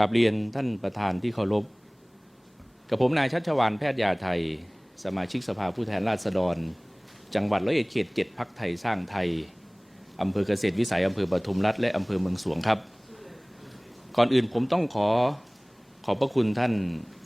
กับเรียนท่านประธานที่เคารพ กับผมนายชัชวานแพทย์ยาไทย สมาชิกสภาผู้แทนราษฎร จังหวัดร้อยเอ็ดเขตเจ็ดพักไทยสร้างไทยอำเภอเกษตรวิสัยอำเภอปทุมรัฐและอำเภอเมืองสวงครับ ก่อนอื่นผมต้องขอขอบพระคุณท่าน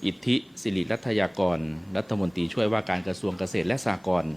อิทธิสิริรัตยากร รัฐมนตรีช่วยว่าการกระทรวงเกษตรและสหกรณ์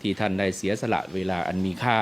ที่ท่านได้เสียสละเวลาอันมีค่า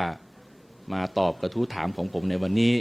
มาตอบกระทู้ถามของผมในวันนี้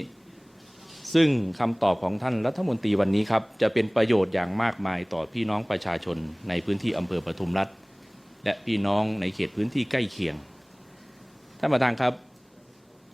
ซึ่งคำตอบของท่านรัฐมนตรีวันนี้ครับ จะเป็นประโยชน์อย่างมากมายต่อพี่น้องประชาชนในพื้นที่อำเภอปทุมรัฐ และพี่น้องในเขตพื้นที่ใกล้เคียงท่านประธานครับ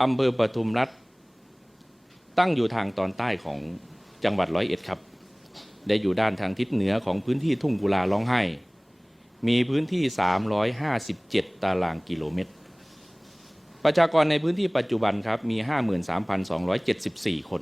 อำเภอปทุมรัฐ ตั้งอยู่ทางตอนใต้ของจังหวัดร้อยเอ็ดครับได้อยู่ด้านทางทิศเหนือของพื้นที่ทุ่งกุลาร้องไห้ มีพื้นที่ 357 ตารางกิโลเมตร ประชากรในพื้นที่ปัจจุบันครับมี 53,274 คน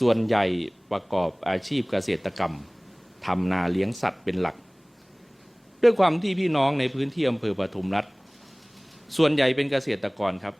ส่วนใหญ่ประกอบอาชีพเกษตรกรรมทำนาเลี้ยงสัตว์เป็นหลัก ด้วยความที่พี่น้องในพื้นที่อำเภอปทุมรัฐ ส่วนใหญ่เป็นเกษตรกรครับ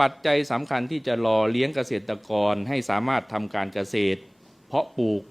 ปัจจัยสำคัญที่จะรอเลี้ยงเกษตรกรให้สามารถทำการเกษตร เพาะปลูก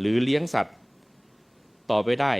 หรือเลี้ยงสัตว์ ต่อไปได้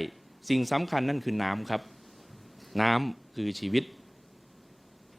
สิ่งสำคัญนั่นคือน้ำครับ น้ำคือชีวิต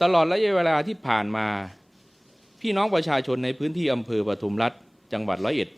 ตลอดระยะเวลาที่ผ่านมา พี่น้องประชาชนในพื้นที่อำเภอปทุมรัฐจังหวัดร้อยเอ็ด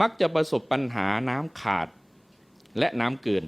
มักจะประสบปัญหาน้ำขาดและน้ำเกิน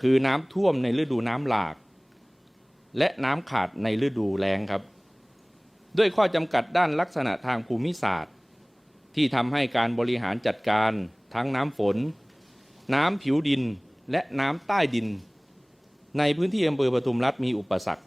คือน้ำท่วมในฤดูน้ำหลาก และน้ำขาดในฤดูแล้งครับ ด้วยข้อจำกัดด้านลักษณะทางภูมิศาสตร์ ที่ทำให้การบริหารจัดการทั้งน้ำฝน น้ำผิวดินและน้ำใต้ดิน ในพื้นที่อำเภอปทุมรัฐมีอุปสรรค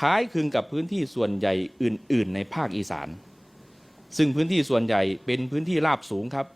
คล้ายคลึงกับพื้นที่ส่วนใหญ่อื่น ๆ ในภาคอีสาน ซึ่งพื้นที่ส่วนใหญ่เป็นพื้นที่ราบสูงครับ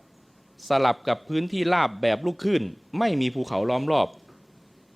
สลับกับพื้นที่ราบแบบลูกคลื่นไม่มีภูเขาล้อมรอบ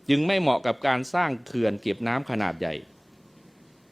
จึงไม่เหมาะกับการสร้างเขื่อนเก็บน้ำขนาดใหญ่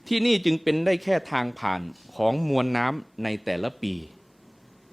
ที่นี่จึงเป็นได้แค่ทางผ่านของมวลน้ำในแต่ละปี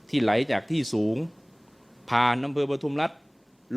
ที่ไหลจากที่สูง ผ่านอำเภอปทุมรัฐ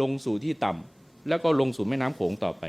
ลงสู่ที่ต่ำแล้วก็ลงสู่แม่น้ำโขงต่อไป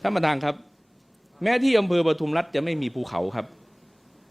ท่านประธานครับ แม้ที่อำเภอปทุมรัฐจะไม่มีภูเขาครับ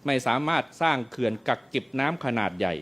ไม่สามารถสร้างเขื่อนกักเก็บน้ำขนาดใหญ่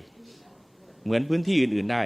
เหมือนพื้นที่อื่นๆได้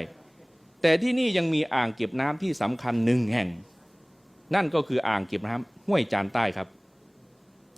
แต่ที่นี่ยังมีอ่างเก็บน้ำที่สำคัญหนึ่งแห่ง นั่นก็คืออ่างเก็บน้ำห้วยจานใต้ครับ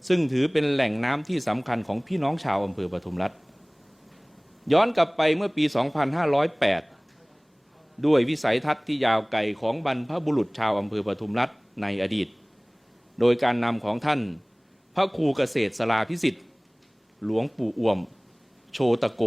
ซึ่งถือเป็นแหล่งน้ำที่สำคัญของพี่น้องชาวอำเภอปทุมรัฐ ย้อนกลับไปเมื่อปี 2508 ด้วยวิสัยทัศน์ที่ยาวไกลของบรรพบุรุษชาวอำเภอปทุมรัฐในอดีต โดยการนำของท่าน พระครูเกษตรสลาพิสิทธิ์ หลวงปู่อ่วม โชตะโก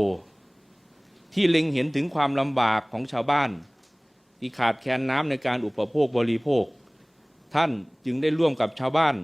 ที่เล็งเห็นถึงความลำบากของชาวบ้าน ที่ขาดแคลนน้ำในการอุปโภคบริโภค ท่านจึงได้ร่วมกับชาวบ้าน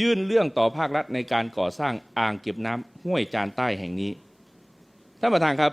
ยื่นเรื่องต่อภาครัฐในการก่อสร้างอ่างเก็บน้ำห้วยจานใต้แห่งนี้ท่านประธานครับ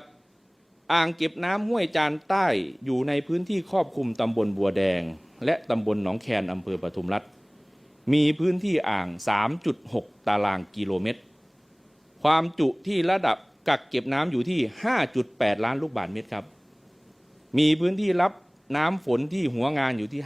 อ่างเก็บน้ำห้วยจานใต้อยู่ในพื้นที่ครอบคลุมตำบลบัวแดง และตำบลหนองแคนอำเภอปทุมรัฐ มีพื้นที่อ่าง 3.6 ตารางกิโลเมตร ความจุที่ระดับกักเก็บน้ำอยู่ที่ 5.8 ล้านลูกบาศก์เมตรครับ มีพื้นที่รับน้ำฝนที่หัวงานอยู่ที่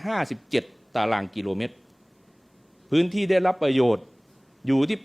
57 ตารางกิโลเมตร พื้นที่ได้รับประโยชน์อยู่ที่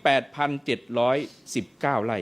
8,719 ไร่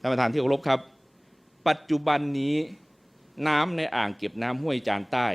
ท่านประธานที่เคารพครับ ปัจจุบันนี้น้ำในอ่างเก็บน้ำห้วยจานใต้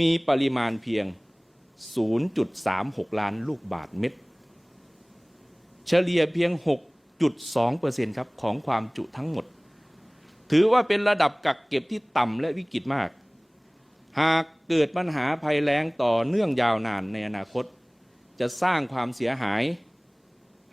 มีปริมาณเพียง 0.36 ล้านลูกบาทเมตร เฉลี่ยเพียง 6.2%ครับของความจุทั้งหมด ถือว่าเป็นระดับกักเก็บที่ต่ำและวิกฤตมาก หากเกิดปัญหาภัยแล้งต่อเนื่องยาวนานในอนาคต จะสร้างความเสียหาย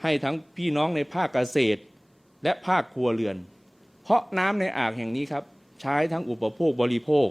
ให้ทั้งพี่น้องในภาคเกษตร และภาคครัวเรือน เพราะน้ำในอ่างแห่งนี้ครับ ใช้ทั้งอุปโภคบริโภค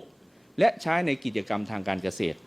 และใช้ในกิจกรรมทางการเกษตร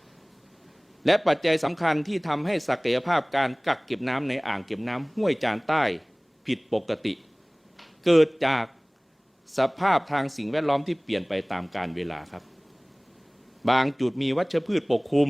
และปัจจัยสำคัญที่ทำให้ศักยภาพการกักเก็บน้ำในอ่างเก็บน้ำห้วยจานใต้ผิดปกติ เกิดจากสภาพทางสิ่งแวดล้อมที่เปลี่ยนไปตามกาลเวลาครับ บางจุดมีวัชพืชปกคลุม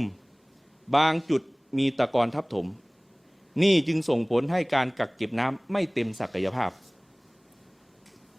บางจุดมีตะกอนทับถม นี่จึงส่งผลให้การกักเก็บน้ำไม่เต็มศักยภาพ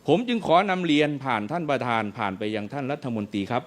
ผมจึงขอนำเรียนผ่านท่านประธานผ่านไปยังท่านรัฐมนตรีครับ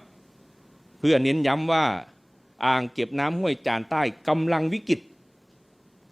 เพื่อเน้นย้ำว่า อ่างเก็บน้ำห้วยจานใต้กำลังวิกฤต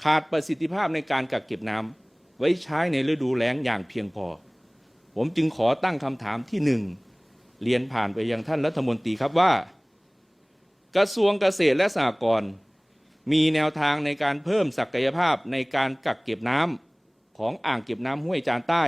ขาดประสิทธิภาพในการกักเก็บน้ำไว้ใช้ในฤดูแล้งอย่างเพียงพอ ผมจึงขอตั้งคำถามที่หนึ่งเรียนผ่านไปยังท่านรัฐมนตรีครับว่า กระทรวงเกษตรและสหกรณ์มีแนวทางในการเพิ่มศักยภาพในการกักเก็บน้ำของอ่างเก็บน้ำห้วยจานใต้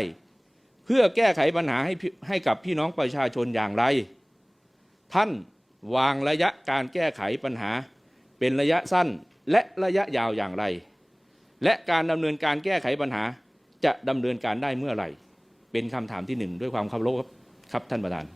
เพื่อแก้ไขปัญหาให้ให้กับพี่น้องประชาชนอย่างไร ท่าน วางระยะการแก้ไขปัญหา เป็นระยะสั้นและระยะยาวอย่างไร และการดำเนินการแก้ไขปัญหาจะดำเนินการได้เมื่อไหร่ เป็นคำถามที่หนึ่งด้วยความเคารพครับท่านประธาน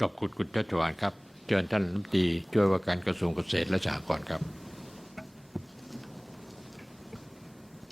ขอบคุณคุณชัชวานครับเชิญท่านรัฐมนตรีช่วยว่าการกระทรวงเกษตรและสหกรณ์ครับ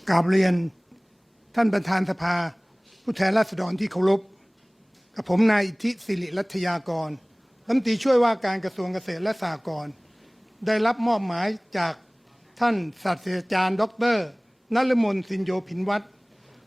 กราบเรียนท่านประธานสภา ผู้แทนราษฎรที่เคารพกับผมนายอิทธิสิริรัตยากร รัฐมนตรีช่วยว่าการกระทรวงเกษตรและสหกรณ์ได้รับมอบหมายจากท่านศาสตราจารย์ ดรนฤมลสินโยผินวัตร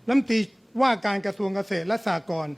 รัฐมนตรีว่าการกระทรวงเกษตรและสหกรณ์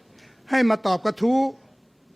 ให้มาตอบกระทู้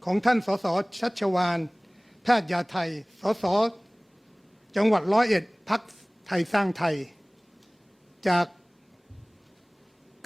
ของท่านสสชัชวานแพทย์ยาไทย สสจังหวัดร้อยเอ็ดพักไทยสร้างไทย จาก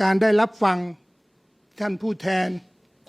การได้รับฟังท่านผู้แทน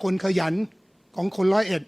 คนขยันของคนร้อยเอ็ด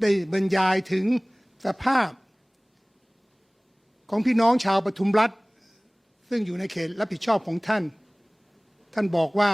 ได้บรรยายถึงสภาพ ของพี่น้องชาวปทุมรัฐ ซึ่งอยู่ในเขตรับผิดชอบของท่าน ท่านบอกว่า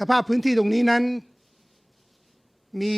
สภาพพื้นที่ตรงนี้นั้น มี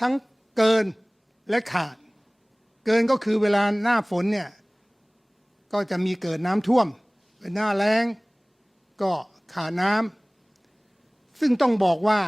ทั้งเกินและขาด เกินก็คือเวลาหน้าฝนเนี่ยก็จะมีเกิดน้ำท่วมเป็นหน้าแล้ง ก็ขาดน้ำซึ่งต้องบอกว่า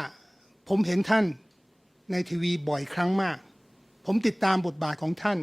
ผมเห็นท่าน ในทีวีบ่อยครั้งมาก ผมติดตามบทบาทของท่าน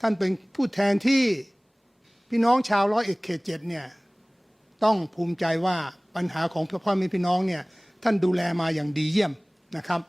ท่านเป็นผู้แทนที่พี่น้องชาวร้อยเอ็ดเขตเจ็ดเนี่ยต้องภูมิใจว่าปัญหาของพ่อพ่อแม่พี่น้องเนี่ยท่านดูแลมาอย่างดีเยี่ยมนะครับ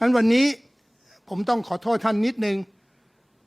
นั้นวันนี้ผมต้องขอโทษท่านนิดนึง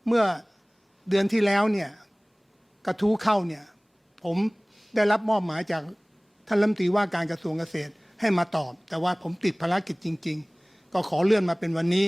เมื่อเดือนที่แล้วเนี่ยกระทู้เข้าเนี่ยผมได้รับมอบหมายจากท่านรัฐมนตรีว่าการกระทรวงเกษตรให้มาตอบ แต่ว่าผมติดภารกิจจริง ๆ ก็ขอเลื่อนมาเป็นวันนี้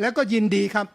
แล้วก็ยินดีครับ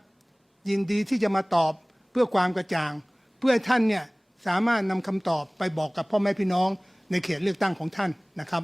ยินดีที่จะมาตอบเพื่อความกระจ่าง เพื่อท่านเนี่ยสามารถนำคำตอบไปบอกกับพ่อแม่พี่น้องในเขตเลือกตั้งของท่านนะครับ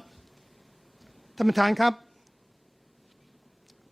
ท่านประธานครับ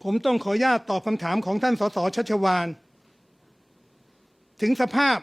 ผมต้องขออนุญาตตอบคำถามของท่านสสชัชวานถึงสภาพ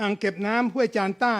อ่างเก็บน้ำห้วยจานใต้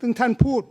ซึ่งท่านพูด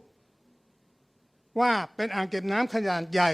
ว่าเป็นอ่างเก็บน้ำขนาดใหญ่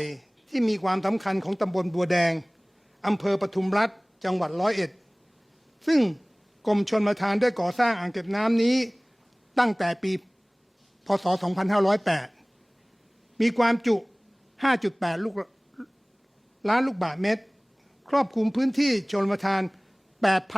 ที่มีความสำคัญของตำบลบัวแดงอำเภอปทุมรัฐจังหวัดร้อยเอ็ด ซึ่งกรมชนประทานได้ก่อสร้างอ่างเก็บน้ำนี้ตั้งแต่ปี พศ 2508 มีความจุ 5.8 ลูกล้านลูกบาศก์เมตร ครอบคลุมพื้นที่ชนประทาน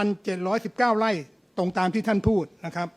8,719 ไร่ตรงตามที่ท่านพูดนะครับ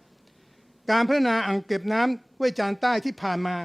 การพัฒนาอ่างเก็บน้ำห้วยจานใต้ที่ผ่านมา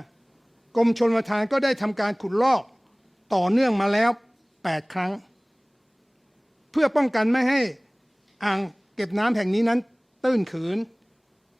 กรมชนประทานก็ได้ทำการขุดลอก ต่อเนื่องมาแล้ว 8 ครั้ง เพื่อป้องกันไม่ให้อ่างเก็บน้ำแห่งนี้นั้นตื้นขืน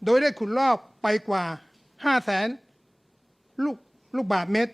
โดยได้ขุดลอกไปกว่า5แสนลูกลูกบาทเมตร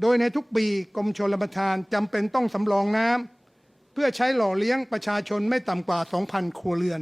โดยในทุกปีกรมชลประทานจำเป็นต้องสำรองน้ำเพื่อใช้หล่อเลี้ยงประชาชนไม่ต่ำกว่า 2,000 ครัวเรือน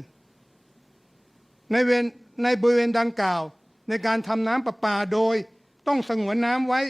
ในเวรในบริเวณดังกล่าวในการทำน้ำประปาโดยต้องสงวนน้ำไว้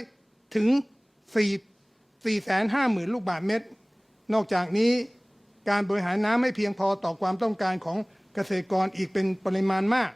ถึง4 4 5 0 0 0 0 ลูกบาศก์เมตร นอกจากนี้การบริหารน้ำไม่เพียงพอต่อความต้องการของเกษตรกรอีกเป็นปริมาณมาก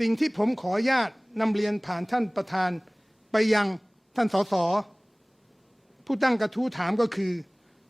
สิ่งที่ผมขออนุญาตนำเรียนผ่านท่านประธานไปยังท่านสสผู้ตั้งกระทู้ถามก็คือ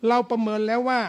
เราประเมินแล้วว่า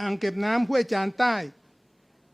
อ่างเก็บน้ำห้วยจานใต้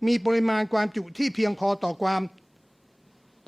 มีปริมาณความจุที่เพียงพอต่อความ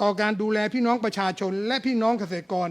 ต่อการดูแลพี่น้องประชาชนและพี่น้องเกษตรกร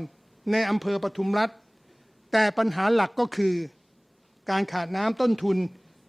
ในอำเภอปทุมรัฐ แต่ปัญหาหลักก็คือ การขาดน้ำต้นทุน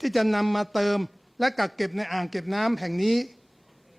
ที่จะนำมาเติมและกักเก็บในอ่างเก็บน้ำแห่งนี้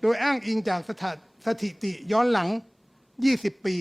โดยอ้างอิงจากสถสถิติย้อนหลัง 20 ปี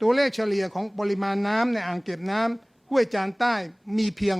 ตัวเลขเฉลี่ยของปริมาณน้ำในอ่างเก็บน้ำห้วยจานใต้มีเพียง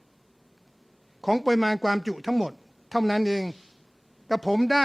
30-40%ของปริมาณความจุทั้งหมด เท่านั้นเองกับผมได้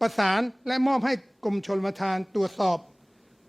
ประสานและมอบให้กรมชลประทานตรวจสอบ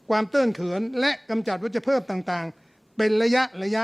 ความเตื้นเขินและกำจัดวัชพืชต่างๆ เป็นระยะระยะ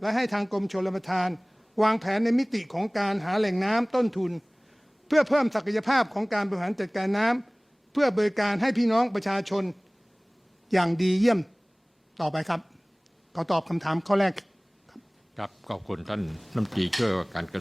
และให้ทางกรมชลประทาน วางแผนในมิติของการหาแหล่งน้ำต้นทุน เพื่อเพิ่มศักยภาพของการบริหารจัดการน้ำเพื่อบริการให้พี่น้องประชาชนอย่างดีเยี่ยมต่อไปครับ ขอตอบคำถามข้อแรกครับขอบคุณท่านรัฐมนตรีช่วยการเก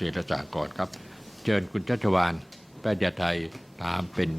ษตรและสหกรณ์ครับ เชิญคุณชัชวานแพทยาไทยถามเป็น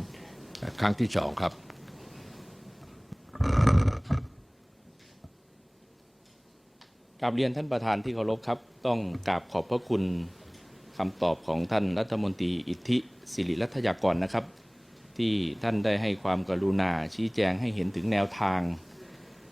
ครั้งที่สองครับ กราบเรียนท่านประธานที่เคารพครับ ต้องกราบขอบพระคุณคำตอบของท่านรัฐมนตรีอิทธิสิริรัตยากรนะครับ ที่ท่านได้ให้ความกรุณาชี้แจงให้เห็นถึงแนวทาง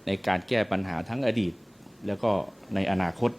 ในการแก้ปัญหาทั้งอดีต แล้วก็ในอนาคต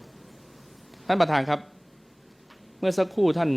ท่านประธานครับ เมื่อสักครู่ท่าน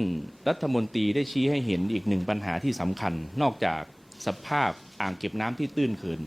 รัฐมนตรีได้ชี้ให้เห็นอีกหนึ่งปัญหาที่สำคัญ นอกจากสภาพอ่างเก็บน้ำที่ตื้นเขิน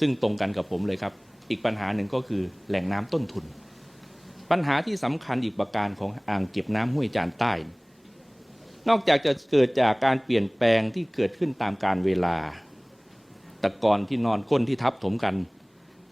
ซึ่งตรงกันกับผมเลยครับ อีกปัญหาหนึ่งก็คือแหล่งน้ำต้นทุน ปัญหาที่สำคัญอีกประการของอ่างเก็บน้ำห้วยจานใต้ นอกจากจะเกิดจากการเปลี่ยนแปลงที่เกิดขึ้นตามการเวลา ตะกอนที่นอนก้นที่ทับถมกัน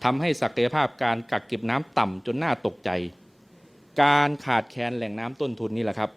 ทำให้ศักยภาพการกักเก็บน้ำต่ำจนน่าตกใจ การขาดแคลนแหล่งน้ำต้นทุนนี่แหละครับ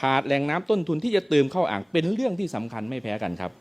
ขาดแหล่งน้ำต้นทุนที่จะเติมเข้าอ่างเป็นเรื่องที่สำคัญไม่แพ้กันครับ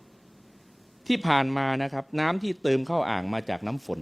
ที่ผ่านมานะครับ น้ำที่เติมเข้าอ่างมาจากน้ำฝน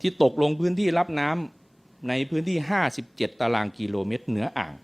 ที่ตกลงพื้นที่รับน้ำในพื้นที่ 57 ตารางกิโลเมตร เหนืออ่าง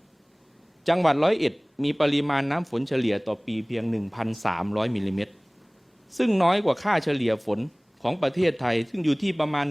จังหวัดร้อยเอ็ดมีปริมาณน้ำฝนเฉลี่ยต่อปีเพียง 1,300 มิลลิเมตร ซึ่งน้อยกว่าค่าเฉลี่ยฝนของประเทศไทย ซึ่งอยู่ที่ประมาณ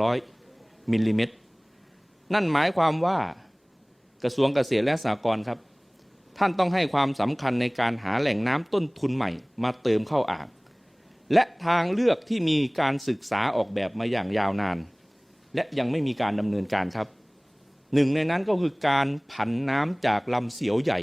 1,800 มิลลิเมตร นั่นหมายความว่ากระทรวงเกษตรและสหกรณ์ครับ ท่านต้องให้ความสำคัญในการหาแหล่งน้ำต้นทุนใหม่มาเติมเข้าอ่าง และทางเลือกที่มีการศึกษาออกแบบมาอย่างยาวนาน และยังไม่มีการดำเนินการครับ หนึ่งในนั้นก็คือการผันน้ำจากลำเสียวใหญ่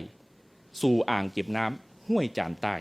สู่อ่างเก็บน้ำห้วยจานใต้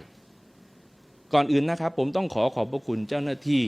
ก่อนอื่นนะครับ ผมต้องขอขอบพระคุณเจ้าหน้าที่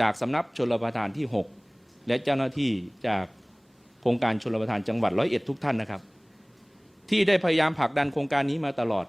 จากสำนักชลประทานที่ 6 และเจ้าหน้าที่จากโครงการชลประทานจังหวัดร้อยเอ็ดทุกท่านนะครับ ที่ได้พยายามผลักดันโครงการนี้มาตลอด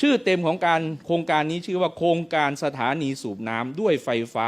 ชื่อเต็มของการโครงการนี้ชื่อว่าโครงการสถานีสูบน้ำด้วยไฟฟ้า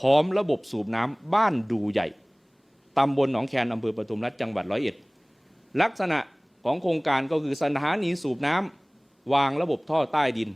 พร้อมระบบสูบน้ำบ้านดูใหญ่ตำบลหนองแคนอำเภอปทุมรัฐจังหวัดร้อยเอ็ดลักษณะของโครงการก็คือสถานีสูบน้ำวางระบบท่อใต้ดิน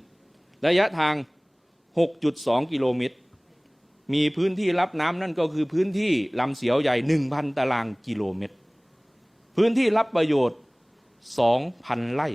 ระยะทาง 6.2 กิโลเมตร มีพื้นที่รับน้ำนั่นก็คือพื้นที่ลำเสียวใหญ่ 1,000 ตารางกิโลเมตร พื้นที่รับประโยชน์ 2,000 ไร่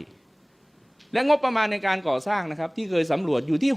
และงบประมาณในการก่อสร้างนะครับ ที่เคยสำรวจอยู่ที่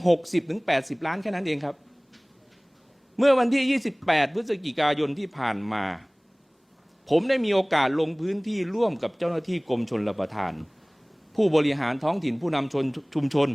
60-80 ล้านแค่นั้นเองครับ เมื่อวันที่ 28 พฤศจิกายนที่ผ่านมา ผมได้มีโอกาสลงพื้นที่ร่วมกับเจ้าหน้าที่กรมชนรับประทาน ผู้บริหารท้องถิ่นผู้นำชนชุมชน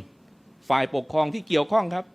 ฝ่ายปกครองที่เกี่ยวข้องครับ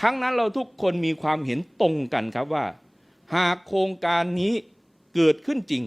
ครั้งนั้นเราทุกคนมีความเห็นตรงกันครับว่า หากโครงการนี้เกิดขึ้นจริง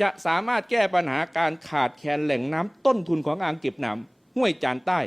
จะสามารถแก้ปัญหาการขาดแคลนแหล่งน้ำต้นทุนของอ่างเก็บน้ำห้วยจานใต้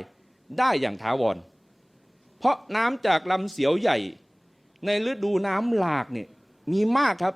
ได้อย่างถาวร เพราะน้ำจากลำเสียวใหญ่ ในฤดูน้ำหลากเนี่ยมีมากครับ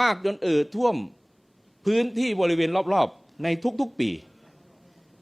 มากจนเอ่อท่วมพื้นที่บริเวณรอบๆ ในทุกๆปี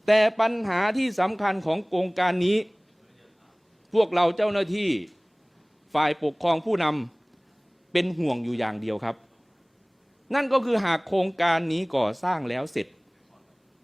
แต่ปัญหาที่สำคัญของโครงการนี้ พวกเราเจ้าหน้าที่ฝ่ายปกครองผู้นำเป็นห่วงอยู่อย่างเดียวครับ นั่นก็คือหากโครงการนี้ก่อสร้างแล้วเสร็จ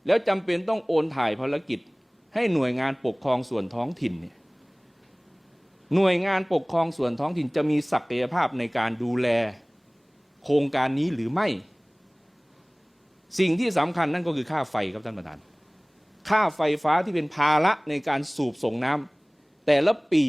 แล้วจำเป็นต้องโอนถ่ายภารกิจ ให้หน่วยงานปกครองส่วนท้องถิ่นเนี่ยหน่วยงานปกครองส่วนท้องถิ่นจะมีศักยภาพในการดูแล โครงการนี้หรือไม่ สิ่งที่สำคัญนั่นก็คือค่าไฟครับท่านประธาน ค่าไฟฟ้าที่เป็นภาระในการสูบส่งน้ำแต่ละปี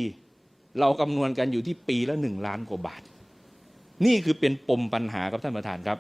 เราคำนวณกันอยู่ที่ปีละหนึ่งล้านกว่าบาท นี่คือเป็นปมปัญหาครับท่านประธานครับ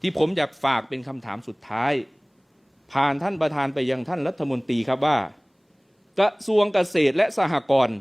ที่ผมอยากฝากเป็นคำถามสุดท้าย ผ่านท่านประธานไปยังท่านรัฐมนตรีครับว่า กระทรวงเกษตรและสหกรณ์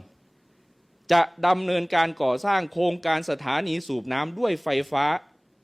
จะดำเนินการก่อสร้างโครงการสถานีสูบน้ำด้วยไฟฟ้า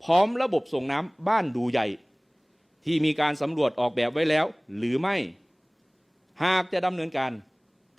พร้อมระบบส่งน้ำบ้านดูใหญ่ ที่มีการสำรวจออกแบบไว้แล้ว หรือไม่ หากจะดำเนินการ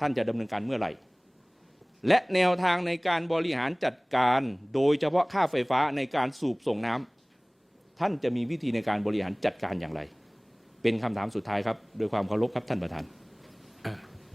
ท่านจะดำเนินการเมื่อไหร่ และแนวทางในการบริหารจัดการ โดยเฉพาะค่าไฟฟ้าในการสูบส่งน้ำท่านจะมีวิธีในการบริหารจัดการอย่างไร เป็นคำถามสุดท้ายครับโดยความเคารพครับท่านประธาน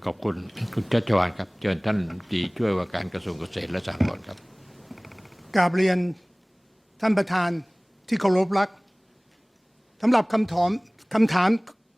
ขอบคุณคุณชัชวานครับเชิญท่านรัฐมนตรีช่วยว่าการกระทรวงเกษตรและสหกรณ์ครับกราบเรียนท่านประธานที่เคารพรักสำหรับคำถามคำถาม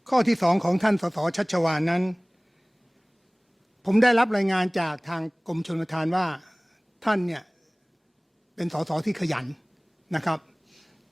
ข้อที่สองของท่านสสชัชวานนั้น ผมได้รับรายงานจากทางกรมชลประทานว่าท่านเนี่ยเป็นสสที่ขยันนะครับ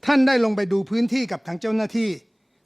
ท่านได้ลงไปดูพื้นที่กับทางเจ้าหน้าที่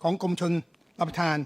ของกรมชนรับประทาน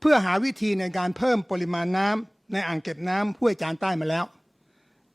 เพื่อหาวิธีในการเพิ่มปริมาณน้ำในอ่างเก็บน้ำห้วยจานใต้มาแล้ว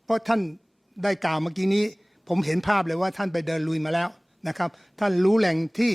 เพราะท่านได้กล่าวเมื่อกี้นี้ ผมเห็นภาพเลยว่าท่านไปเดินลุยมาแล้วนะครับ ท่านรู้แหล่งที่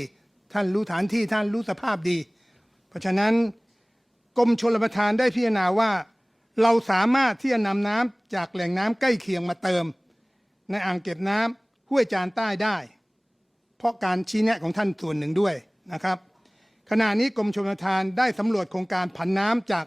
ท่านรู้ฐานที่ท่านรู้สภาพดี เพราะฉะนั้นกรมชลประทานได้พิจารณาว่า เราสามารถที่จะนำน้ำจากแหล่งน้ำใกล้เคียงมาเติม ในอ่างเก็บน้ำห้วยจานใต้ได้ เพราะการชี้แนะของท่านส่วนหนึ่งด้วยนะครับ ขณะนี้กรมชลประทานได้สำรวจโครงการผันน้ำจาก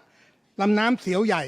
ลำน้ำเสียวใหญ่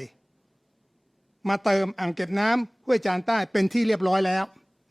มาเติมอ่างเก็บน้ำห้วยจานใต้เป็นที่เรียบร้อยแล้ว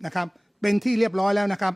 นะครับ เป็นที่เรียบร้อยแล้วนะครับ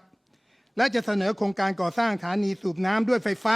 และจะเสนอโครงการก่อสร้างฐานีสูบน้ำด้วยไฟฟ้า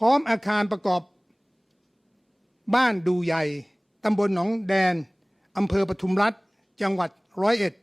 พร้อมอาคารประกอบ บ้านดูใหญ่ตำบลหนองแดนอำเภอปทุมรัฐ จังหวัดร้อยเอ็ด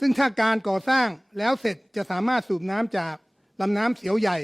ซึ่งถ้าการก่อสร้างแล้วเสร็จจะสามารถสูบน้ำจากลำน้ำเสียวใหญ่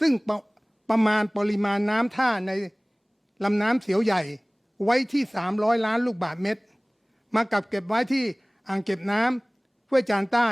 ซึ่งประประมาณปริมาณน้ำท่าในลำน้ำเสียวใหญ่ไว้ที่ 300 ล้านลูกบาศก์เมตร มากับเก็บไว้ที่อ่างเก็บน้ำห้วยจานใต้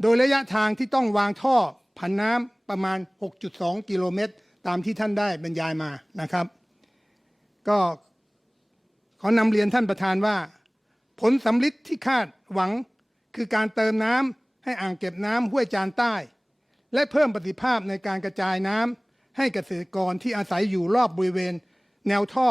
โดยระยะทางที่ต้องวางท่อผันน้ำ ประมาณ 6.2 กิโลเมตร ตามที่ท่านได้บรรยายมานะครับ ก็ขอนำเรียนท่านประธานว่า ผลสำลิดที่คาดหวังคือการเติมน้ำให้อ่างเก็บน้ำห้วยจานใต้ และเพิ่มประสิทธิภาพในการกระจายน้ำให้เกษตรกรที่อาศัยอยู่รอบบริเวณ แนวท่อ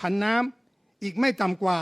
ผันน้ำอีกไม่ต่ำกว่า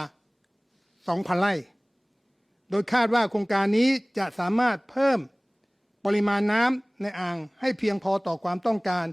2,000 ไร่ โดยคาดว่าโครงการนี้จะสามารถเพิ่ม ปริมาณน้ำในอ่างให้เพียงพอต่อความต้องการ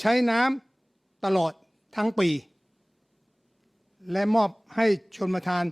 ใช้น้ำตลอดทั้งปี และมอบให้ชนประทาน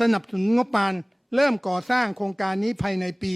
สนับสนุนงบประมาณเริ่มก่อสร้างโครงการนี้ภายในปี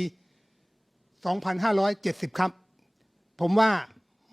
2570 ครับ ผมว่า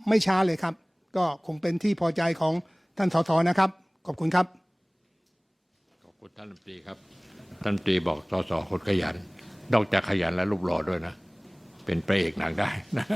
ไม่ช้าเลยครับ ก็คงเป็นที่พอใจของท่านสสนะครับ ขอบคุณครับ ขอบคุณท่านรัฐมนตรีครับ ท่านรัฐมนตรีบอกสสคนขยัน นอกจากขยันแล้วรูปหล่อด้วยนะ เป็นพระเอกหนังได้นะ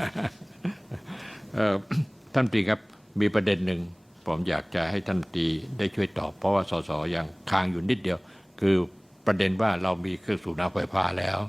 ท่านตรีครับมีประเด็นหนึ่งผมอยากจะให้ท่านตรีได้ช่วยตอบ เพราะว่าสสยังค้างอยู่นิดเดียว คือประเด็นว่าเรามีเครื่องสูบน้ำไฟฟ้าแล้ว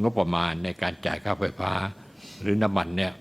งบประมาณในการจ่ายค่าไฟฟ้า หรือน้ำมันเนี่ย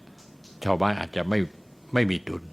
ชาวบ้านอาจจะไม่ไม่มีทุน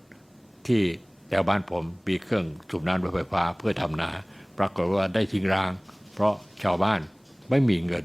ที่แถวบ้านผมมีเครื่องสูบน้ำไฟฟ้าเพื่อทำนา ปรากฏว่าได้ทิ้งร้าง เพราะชาวบ้านไม่มีเงิน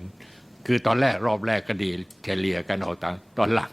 คือตอนแรกรอบแรกก็ดีเฉลี่ยกันออกตังตอนหลัง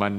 มัน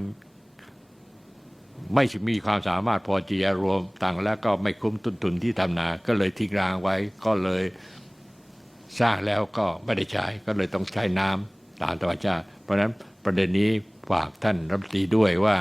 ไม่มีความสามารถพอที่จะรวมตังแล้วก็ไม่คุ้มต้นทุนที่ทำนา ก็เลยทิ้งร้างไว้ก็เลยสร้างแล้วก็ไม่ได้ใช้ก็เลยต้องใช้น้ำตามธรรมชาติเพราะฉะนั้นประเด็นนี้ฝากท่านรัฐมนตรีด้วยว่า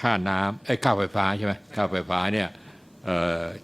ค่าน้ำไอ้ค่าไฟฟ้าใช่ไหมค่าไฟฟ้าเนี่ย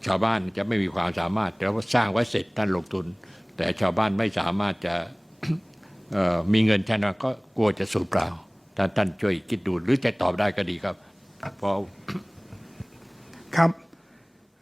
ชาวบ้านจะไม่มีความสามารถแต่ว่าสร้างไว้เสร็จท่านลงทุน แต่ชาวบ้านไม่สามารถจะเอ่อมีเงินใช้นะก็กลัวจะสูญเปล่าท่านท่านช่วยคิดดูหรือจะตอบได้ก็ดีครับเพราะครับ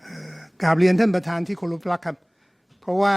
เอ่อกราบเรียนท่านประธานที่เคารพรักครับ เพราะว่า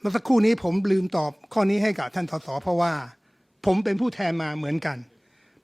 เมื่อสักครู่นี้ผมลืมตอบข้อนี้ให้กับท่านสสเพราะว่า ผมเป็นผู้แทนมาเหมือนกัน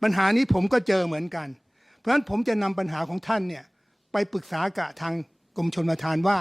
ปัญหานี้ผมก็เจอเหมือนกัน เพราะฉะนั้นผมจะนำปัญหาของท่านเนี่ยไปปรึกษากับทางกรมชนประทานว่า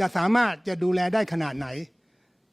จะสามารถจะดูแลได้ขนาดไหน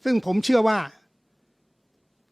ซึ่งผมเชื่อว่า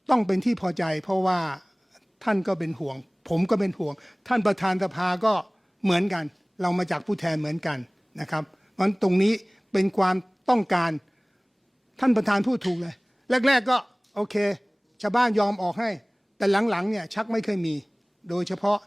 ต้องเป็นที่พอใจ เพราะว่าท่านก็เป็นห่วง ผมก็เป็นห่วง ท่านประธานสภาก็เหมือนกัน เรามาจากผู้แทนเหมือนกันนะครับเพราะฉะนั้นตรงนี้เป็นความต้องการท่านประธานพูดถูกเลย แรก ๆ ก็โอเคชาวบ้านยอมออกให้ แต่หลังๆเนี่ยชักไม่เคยมี โดยเฉพาะ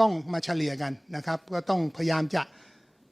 ต้องมาเฉลี่ยกันนะครับ ก็ต้องพยายามจะ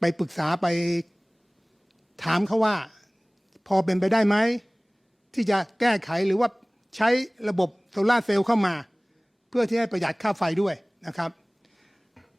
ไปปรึกษาไป ถามเขาว่า พอเป็นไปได้ไหม ที่จะแก้ไขหรือว่าใช้ระบบโซลาเซลล์เข้ามา เพื่อที่ให้ประหยัดค่าไฟด้วยนะครับ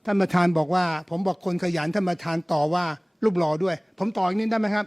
ท่านประธานบอกว่า ผมบอกคนขยันท่านประธานต่อว่ารูปหล่อด้วย ผมต่ออีกนิดได้ไหมครับ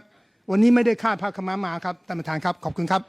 วันนี้ไม่ได้คาดพาขาวม้ามาครับท่านประธานครับ ขอบคุณครับ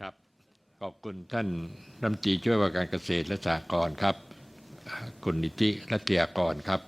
ครับขอบคุณท่านรัฐมนตรีช่วยว่าการเกษตรและสหกรณ์ครับ คุณนิติรัตยากรครับ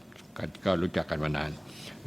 ก็รู้จักกันมานาน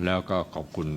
แล้วก็ขอบคุณ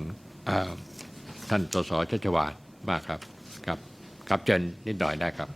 ท่านสสชัชวานมากครับครับครับเชิญนิดหน่อยได้ครับ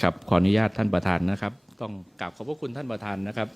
ครับขออนุญาตท่านประธานนะครับ ต้องกราบขอบพระคุณท่านประธานนะครับ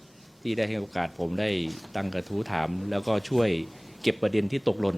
ที่ได้ให้โอกาสผมได้ตั้งกระทู้ถาม แล้วก็ช่วยเก็บประเด็นที่ตกหล่น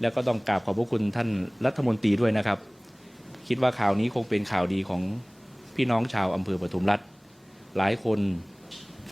แล้วก็ต้องกราบขอบพระคุณท่านรัฐมนตรีด้วยนะครับ คิดว่าข่าวนี้คงเป็นข่าวดีของพี่น้องชาวอำเภอปทุมรัฐ หลายคน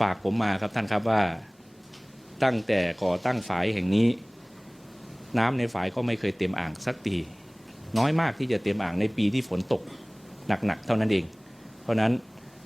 ฝากผมมาครับท่านครับว่าตั้งแต่ก่อตั้งฝายแห่งนี้ น้ำในฝายก็ไม่เคยเต็มอ่างสักทีน้อยมากที่จะเต็มอ่างในปีที่ฝนตกหนักๆเท่านั้นเอง เพราะนั้น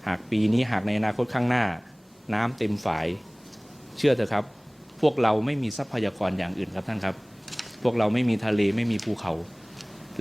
หากปีนี้หากในอนาคตข้างหน้า น้ำเต็มฝาย เชื่อเถอะครับ พวกเราไม่มีทรัพยากรอย่างอื่นครับท่านครับ พวกเราไม่มีทะเลไม่มีภูเขา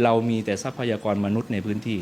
เรามีแต่ทรัพยากรมนุษย์ในพื้นที่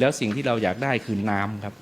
แล้วสิ่งที่เราอยากได้คือน้ำครับ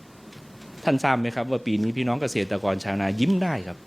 ท่านทราบไหมครับว่าปีนี้พี่น้องเกษตรกรชาวนายิ้มได้ครับ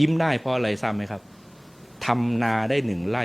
ยิ้มได้เพราะอะไรทราบไหมครับ ทำนาได้หนึ่งไร่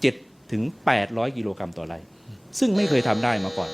เจ็ดถึงแปดร้อยกิโลกรัมต่อไร่ ซึ่งไม่เคยทำได้มาก่อน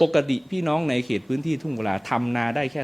ปกติพี่น้องในเขตพื้นที่ทุ่งกุลาทำนาได้แค่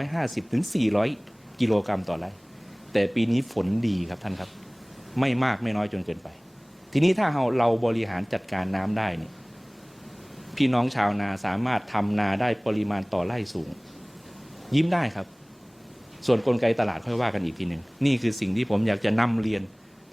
350ถึง400กิโลกรัมต่อไร่ แต่ปีนี้ฝนดีครับท่านครับ ไม่มากไม่น้อยจนเกินไป ทีนี้ถ้าเราเราบริหารจัดการน้ำได้เนี่ยพี่น้องชาวนาสามารถทำนาได้ปริมาณต่อไร่สูง ยิ้มได้ครับ ส่วนกลไกตลาดค่อยว่ากันอีกทีหนึ่งนี่คือสิ่งที่ผมอยากจะนำเรียน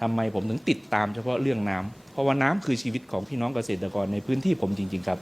ทำไมผมถึงติดตามเฉพาะเรื่องน้ำเพราะว่าน้ำคือชีวิตของพี่น้องเกษตรกรในพื้นที่ผมจริง ๆ ครับ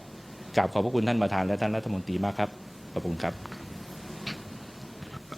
กราบขอบพระคุณท่านประธานและท่านรัฐมนตรีมากครับขอบคุณครับ